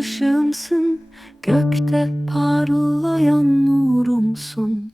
Işığımsın Gökte parlayan nurumsun.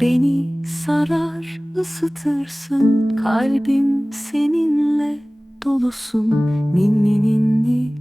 Beni sarar ısıtırsın Kalbim seninle dolusun. Ninni ninni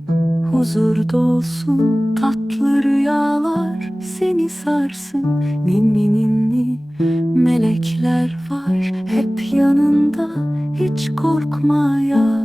huzur dolsun Tatlı rüyalar seni sarsın. Ninni ninni melekler var Hep yanında hiç korkma yar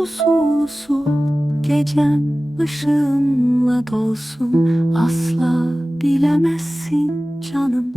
usul usul Gecem ışığınla dolsun. Asla bilemezsin canım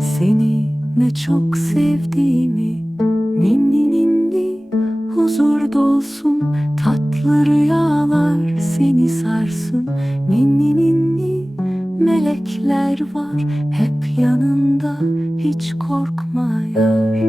Seni ne çok sevdiğimi. Ninni ninni huzur dolsun. Tatlı rüyalar seni sarsın. Ninni ninni melekler var. Hep yanında hiç korkma yar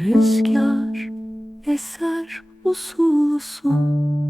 Rüzgar eser usul usul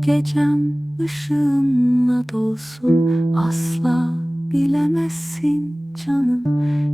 Gecem ışığınla dolsun. Asla bilemezsin canım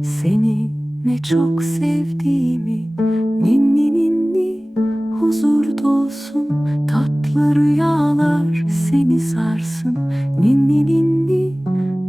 Seni ne çok sevdiğimi. Ninni ninni huzur dolsun Tatlı rüyalar seni sarsın. Ninni ninni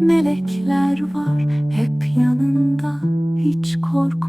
melekler var Hep yanında hiç korkma.